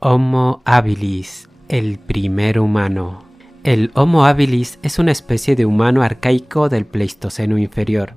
Homo habilis, el primer humano. El Homo habilis es una especie de humano arcaico del Pleistoceno inferior.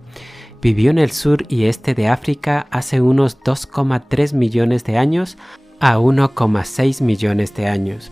Vivió en el sur y este de África hace unos 2,3 millones de años a 1,6 millones de años.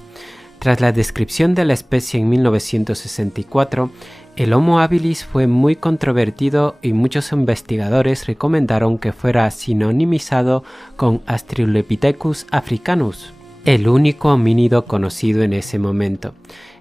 Tras la descripción de la especie en 1964, el Homo habilis fue muy controvertido y muchos investigadores recomendaron que fuera sinonimizado con Australopithecus africanus el único homínido conocido en ese momento.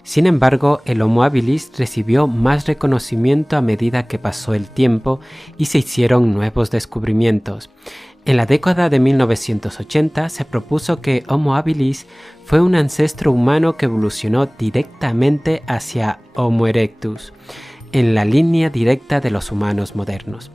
Sin embargo, el Homo habilis recibió más reconocimiento a medida que pasó el tiempo y se hicieron nuevos descubrimientos. En la década de 1980 se propuso que Homo habilis fue un ancestro humano que evolucionó directamente hacia Homo erectus, en la línea directa de los humanos modernos.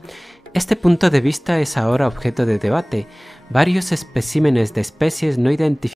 Este punto de vista es ahora objeto de debate. Varios especímenes de especies no identificadas